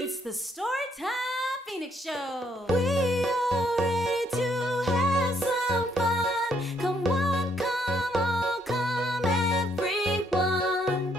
It's the Storytime Phoenix Show. We are ready to have some fun. Come on, come on, come everyone.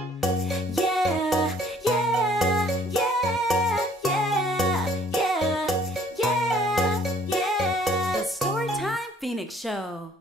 Yeah, yeah, yeah, yeah, yeah, yeah, yeah. The Storytime Phoenix Show.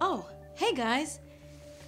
Oh, hey guys.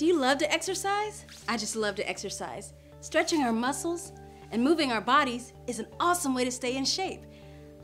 Do you love to exercise? I just love to exercise. Stretching our muscles and moving our bodies is an awesome way to stay in shape,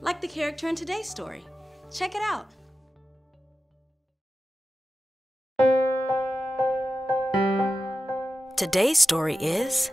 like the character in today's story. Check it out. Today's story is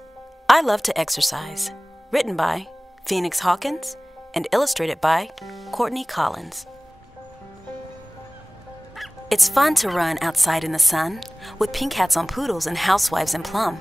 I Love to Exercise, written by Phoenix Hawkins and illustrated by Courtney Collins. It's fun to run outside in the sun with pink hats on poodles and housewives in plum.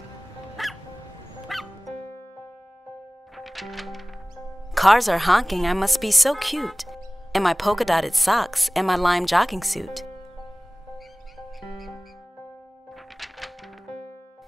Cars are honking, I must be so cute, and my polka dotted socks and my lime jogging suit.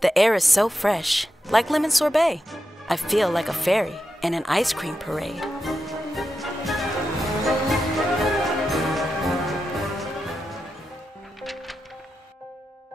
The air is so fresh, like lemon sorbet. I feel like a fairy in an ice cream parade.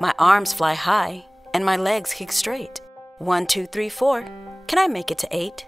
My arms fly high and my legs kick straight. One, two, three, four. Can I make it to eight?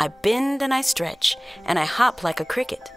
I bend and I stretch, and I hop like a cricket,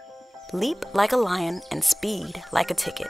leap like a lion, and speed like a ticket.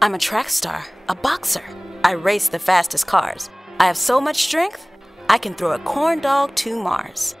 I'm a track star, a boxer. I race the fastest cars. I have so much strength, I can throw a corn dog to Mars.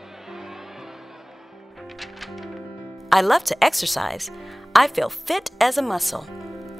I love to exercise. I feel fit as a muscle.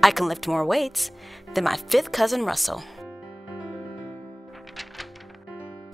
I can lift more weights than my fifth cousin Russell.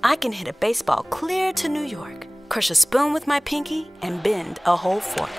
I can hit a baseball clear to New York, crush a spoon with my pinky, and bend a whole fork.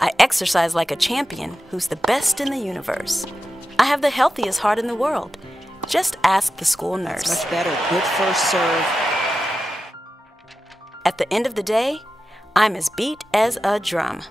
I exercise like a champion who's the best in the universe. I have the healthiest heart in the world. Just ask the school nurse. Much better. Good first serve. At the end of the day, I'm as beat as a drum.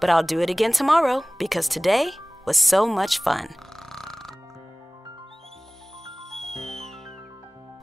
But I'll do it again tomorrow because today was so much fun.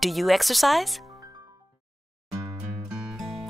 Do you exercise?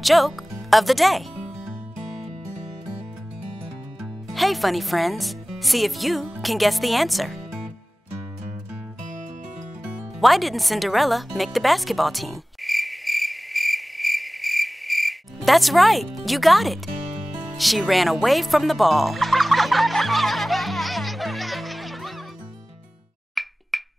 Joke of the day. Hey, funny friends, see if you can guess the answer. Why didn't Cinderella make the basketball team? That's right, you got it. She ran away from the ball.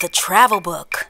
the travel book.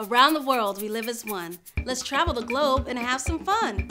Around the world, we live as one. Let's travel the globe and have some fun.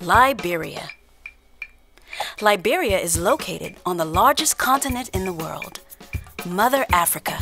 Liberia. Liberia is located on the largest continent in the world, Mother Africa.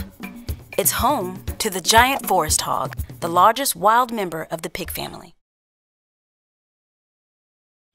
It's home to the giant forest hog, the largest wild member of the pig family.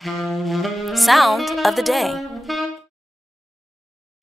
Sound of the day.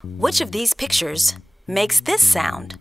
Which of these pictures makes this sound?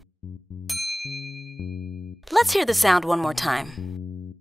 Let's hear the sound one more time.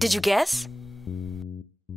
Did you guess?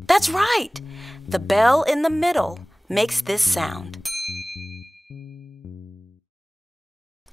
That's right! The bell in the middle makes this sound.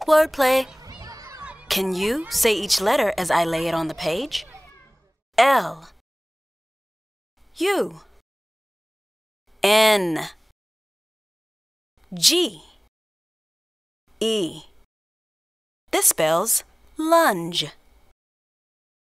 Wordplay. Can you say each letter as I lay it on the page? L. U. N. G. E. This spells lunge.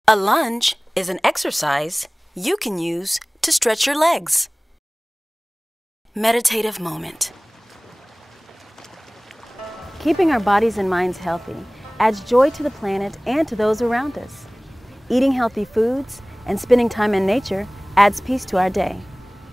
A lunge is an exercise you can use to stretch your legs. Meditative moment. Keeping our bodies and minds healthy adds joy to the planet and to those around us. Eating healthy foods and spending time in nature adds peace to our day.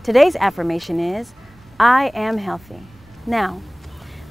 Today's affirmation is I am healthy. Now,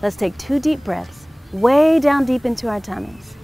let's take two deep breaths way down deep into our tummies.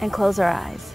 And close our eyes.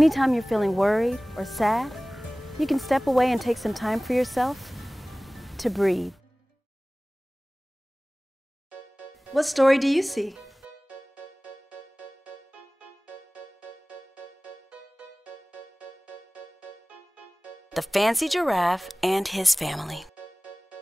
Anytime you're feeling worried or sad, you can step away and take some time for yourself to breathe. What story do you see? The Fancy Giraffe and His Family.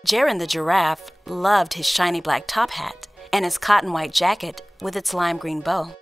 Jaron the giraffe loved his shiny black top hat and his cotton white jacket with its lime green bow.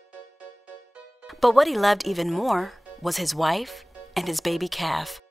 But what he loved even more was his wife and his baby calf.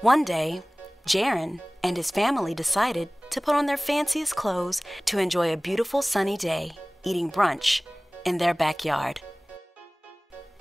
One day, Jaron and his family decided to put on their fanciest clothes to enjoy a beautiful sunny day eating brunch in their backyard.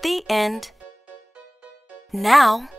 The end. Now,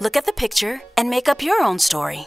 look at the picture and make up your own story.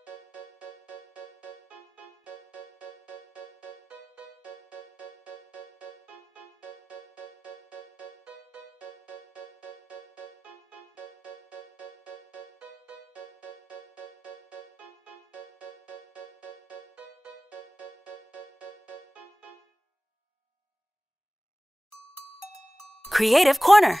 Creative Corner.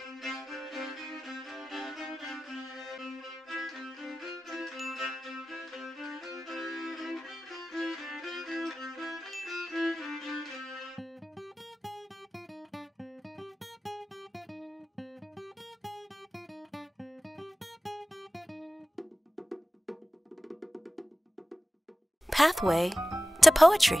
Pathway to Poetry.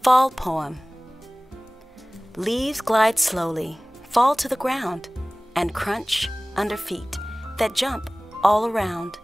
Fall Poem Leaves glide slowly, fall to the ground, and crunch under feet that jump all around.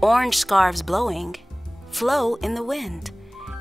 Orange scarves blowing, flow in the wind.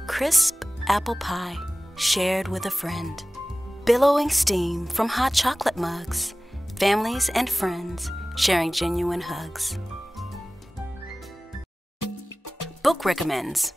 Crisp apple pie shared with a friend. Billowing steam from hot chocolate mugs. Families and friends sharing genuine hugs. Book recommends.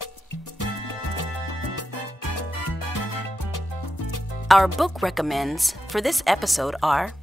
Our book recommends for this episode are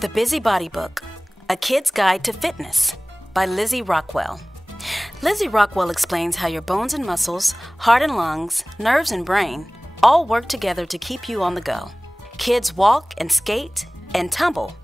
The Busybody Book, A Kid's Guide to Fitness by Lizzy Rockwell. Lizzy Rockwell explains how your bones and muscles, heart and lungs, nerves and brain all work together to keep you on the go. Kids walk and skate and tumble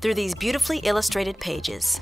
through these beautifully illustrated pages.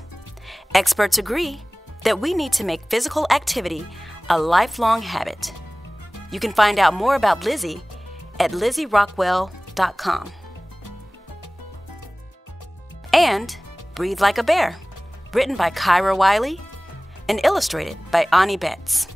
Experts agree that we need to make physical activity a lifelong habit. You can find out more about Lizzy at lizzyrockwell.com. And Breathe Like a Bear, written by Kira Willey and illustrated by Anni Betts.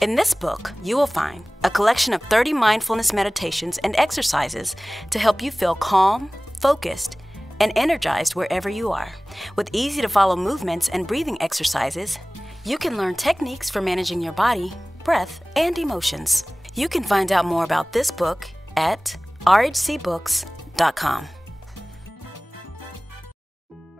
In this book, you will find a collection of 30 mindfulness meditations and exercises to help you feel calm, focused, and energized wherever you are. With easy to follow movements and breathing exercises, you can learn techniques for managing your body, breath, and emotions. You can find out more about this book at rhcbooks.com.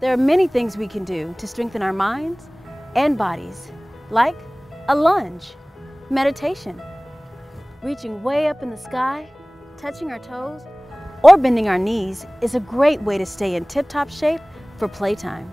There are many things we can do to strengthen our minds and bodies, like a lunge, meditation, reaching way up in the sky, touching our toes, or bending our knees is a great way to stay in tip top shape for playtime.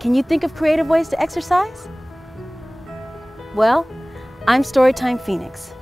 Can you think of creative ways to exercise? Well, I'm Storytime Phoenix.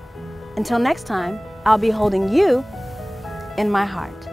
Until next time, I'll be holding you in my heart.